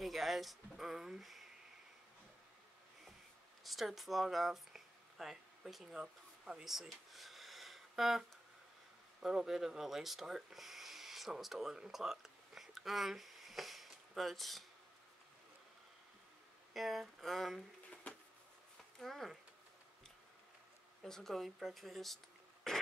Hey guys, um, start the vlog off by waking up, obviously. Uh, a little bit of a late start. It's almost 11 o'clock. Um, but, yeah, um, I don't know. Guess I'll go eat breakfast. go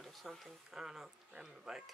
do something. I don't know. Ride my bike.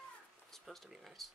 It's supposed to be nice.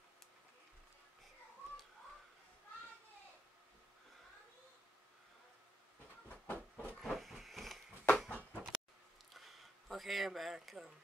Okay, I'm back. Um,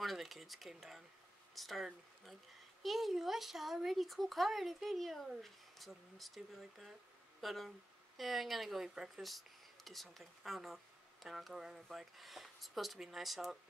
one of the kids came down, started like, "Yeah, you, saw a really cool car in a video," or something stupid like that. But um, yeah, I'm gonna go eat breakfast, do something. I don't know. Then I'll go ride my bike. It's supposed to be nice out.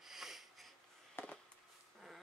Uh,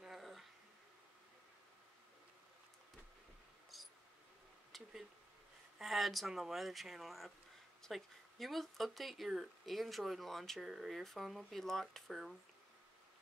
uh, stupid ads on the Weather Channel app. It's like you will update your Android launcher or your phone will be locked for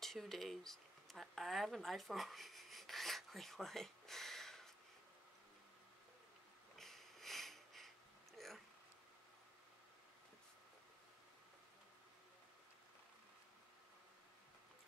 two days. I, I have an iPhone. like what? Yeah.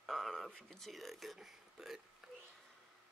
I don't know if you can see that good, but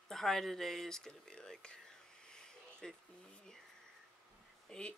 the high today is gonna be like fifty-eight.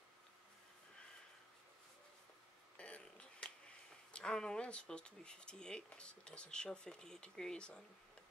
I don't know when it's supposed to be 58 because it doesn't show 58 degrees on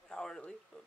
the hourly, but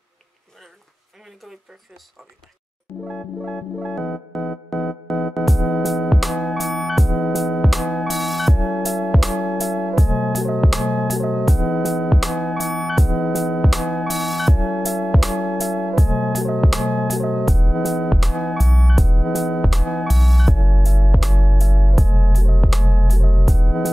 whatever. I'm gonna go eat breakfast. I'll be back.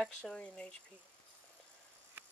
Actually an HP.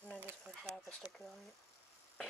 And I just put Apple sticker on it.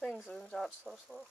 Thing zooms out so slow.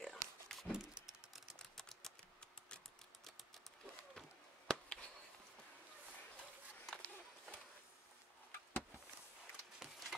Yeah.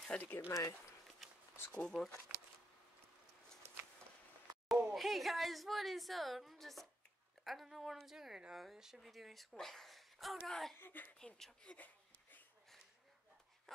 Had to get my school book. Oh. Hey guys, what is up? I'm just, I don't know what I'm doing right now. I should be doing school. Oh god! Hand chop.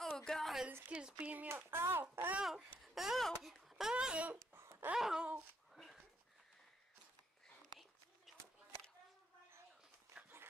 Oh god, this kid's beating me up. Ow! Ow! Ow! Ow! Ow!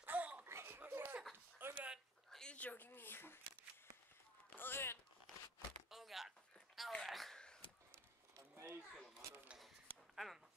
Oh, oh god, he's joking me. Oh god. Oh god. Oh god. I don't know.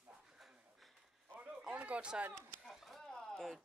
I want to go outside. But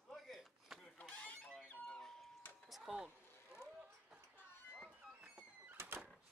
it's cold.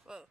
Whoa.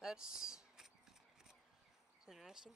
That's interesting.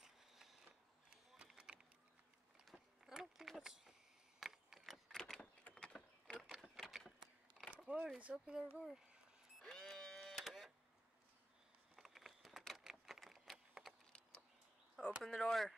I don't think that's. Oh, he's opening our door. Open the door.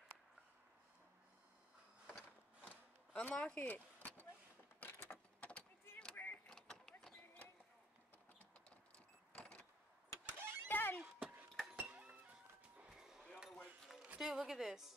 Unlock it. Daddy. Dude, look at this.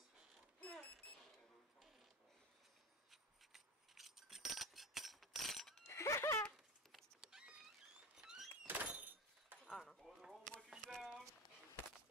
I don't know.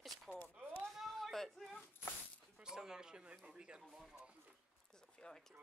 It's cold. But I'm still gonna shoot my BB gun. Because I feel like it.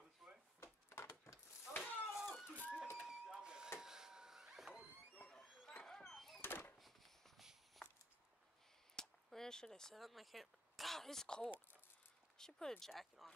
Where should I set up my camera? God, it's cold. I should put a jacket on.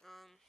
Um.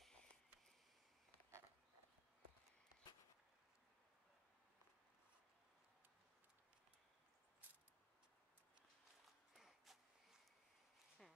Hmm.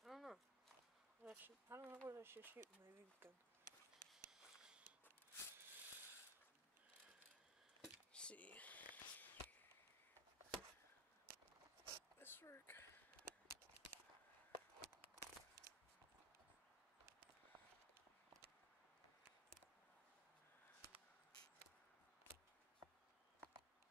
I don't know. I, I don't know what I should shoot my gun. see. This work.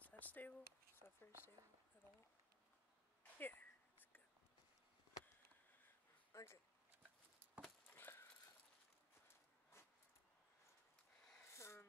Is that stable? Is that very stable at all? Yeah, it's good. Okay. Um.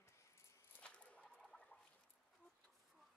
What the fuck?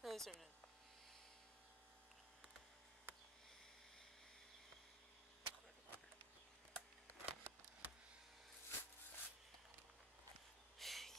There. Zoom in.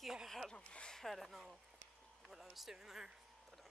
Yeah, I don't, I don't know what I was doing there, but um,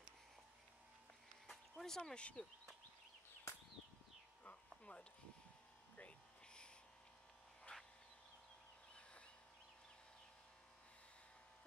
what is on my shoe? Oh, mud. Great.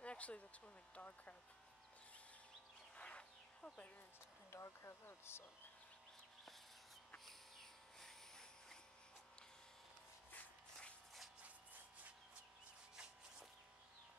It actually looks more like dog crap. I didn't in dog crap. That would suck.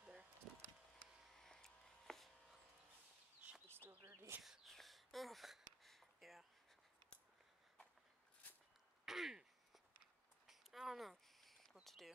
There. Shit is still dirty. yeah. I don't know what to do.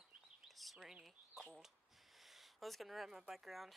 It's rainy, cold. I was gonna ride my bike around,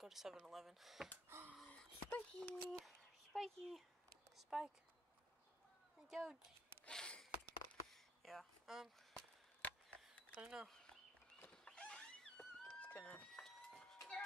go to 7 Eleven. Spiky! Spiky! Spike! My dog! Yeah, um, I don't know. It's gonna. Yeah.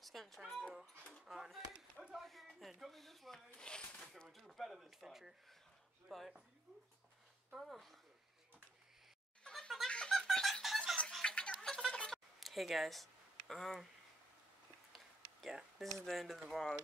Just gonna try and go on Attacking! And- Coming this way! Okay, we'll do better this time. but I don't know. Hey guys, um, yeah, this is the end of the vlog.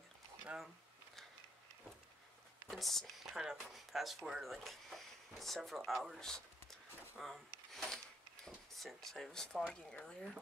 Um, it's kind of fast forward like several hours, um, since I was vlogging earlier.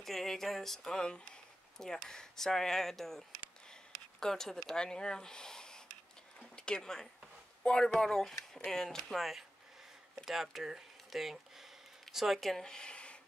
Okay, hey guys, um, yeah, sorry I had to go to the dining room to get my water bottle and my adapter thing so I can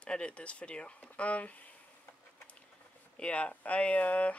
edit this video. Um, yeah, I, uh,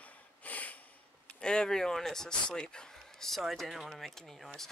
everyone is asleep, so I didn't want to make any noise.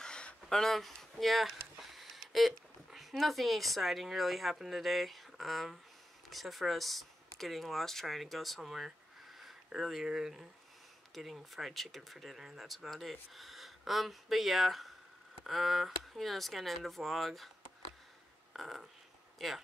But, um, yeah, it, nothing exciting really happened today, um, except for us getting lost trying to go somewhere earlier and getting fried chicken for dinner, and that's about it. Um, but yeah, uh, you know, it's gonna end the vlog. Uh, yeah.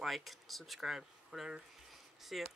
Like, subscribe, whatever. See ya.